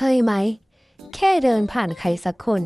เคยไหม แค่เดินผ่านใครสักคน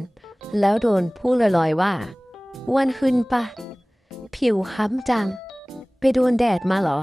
แล้วโดนพูดลอยๆว่าอ้วนขึ้นปะ ผิวค้ำจัง ไปโดนแดดมาเหรอ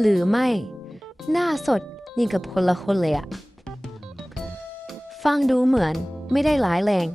หรือไม่ หน้าสดนี่กับคนละคนเลยอะฟังดูเหมือนไม่ได้ร้ายแรง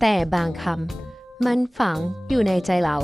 แต่บางคำมันฝังอยู่ในใจเรา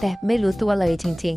แบบไม่รู้ตัวเลยจริง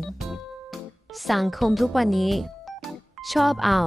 ๆ สังคมทุกวันนี้ ชอบเอา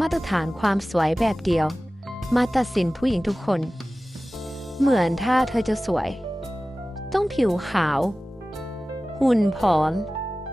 มาตรฐานความสวยแบบเดียว มาตัดสินผู้หญิงทุกคน เหมือนถ้าเธอจะสวย ต้องผิวขาว หุ่นผอม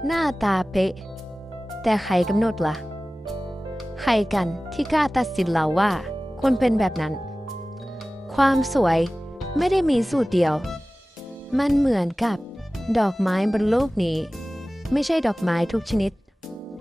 หน้าตาเป๊ะ แต่ใครกำหนดละ่ะ ใครกันที่กล้าตัดสินเราว่าคนเป็นแบบนั้น ความสวยไม่ได้มีสูตรเดียว มันเหมือนกับดอกไม้บนโลกนี้ ไม่ใช่ดอกไม้ทุกชนิด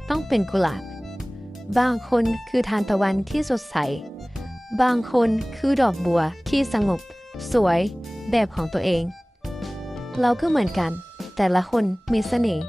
ต้องเป็นกุหลาบ บางคนคือทานตะวันที่สดใส บางคนคือดอกบัวที่สงบ สวย แบบของตัวเอง เราก็เหมือนกัน แต่ละคนมีเสน่ห์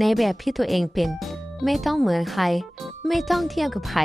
ในแบบที่ตัวเองเป็น ไม่ต้องเหมือนใคร ไม่ต้องเทียบกับใคร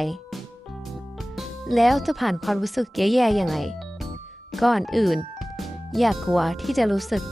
แล้วจะผ่านความรู้สึกแย่ๆยังไง ก่อนอื่น อย่ากกลัวที่จะรู้สึก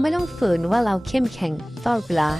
ไม่ต้องฝืนว่าเราเข้มแข็งตลอดเวลา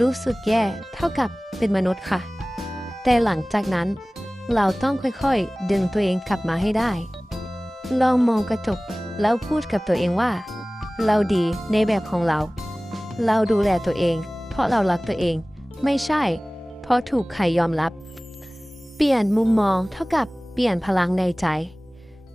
รู้สึกแย่เท่ากับเป็นมนุษย์ค่ะ แต่หลังจากนั้น เราต้องค่อยๆ ดึงตัวเองกลับมาให้ได้ ลองมองกระจกแล้วพูดกับตัวเองว่า เราดีในแบบของเรา เราดูแลตัวเอง เพราะเรารักตัวเอง ไม่ใช่ เพราะถูกใครยอมรับ เปลี่ยนมุมมองเท่ากับเปลี่ยนพลังในใจ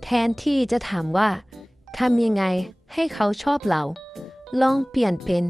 แทนที่จะถามว่าทำยังไงให้เขาชอบเรา ลองเปลี่ยนเป็น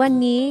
วันนี้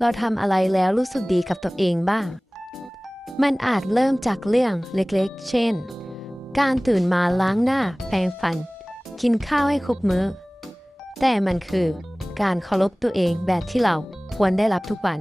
เราทำอะไรแล้วรู้สึกดีกับตัวเองบ้าง มันอาจเริ่มจากเรื่องเล็กๆ เช่น การตื่นมาล้างหน้าแปรงฟัน กินข้าวให้ครบมื้อ แต่มันคือการเคารพตัวเองแบบที่เราควรได้รับทุกวัน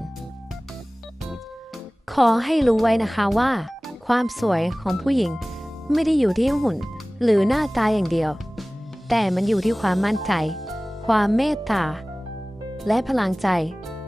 ขอให้รู้ไว้นะคะว่า ความสวยของผู้หญิงไม่ได้อยู่ที่หุ่นหรือหน้าตาอย่างเดียว แต่มันอยู่ที่ความมั่นใจ ความเมตตา และพลังใจ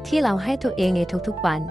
ที่เราให้ตัวเองในทุกๆวัน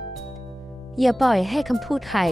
อย่าปล่อยให้คำพูดใคร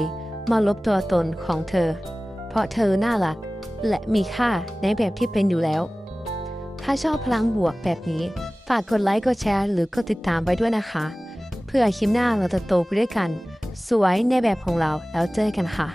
มาลบตัวตนของเธอ เพราะเธอน่ารัก และมีค่าในแบบที่เป็นอยู่แล้ว ถ้าชอบพลังบวกแบบนี้ ฝากกดไลค์ กดแชร์ หรือกดติดตามไว้ด้วยนะคะ เพื่อคลิปหน้าเราจะโตไปด้วยกัน สวยในแบบของเราแล้วเจอกันค่ะ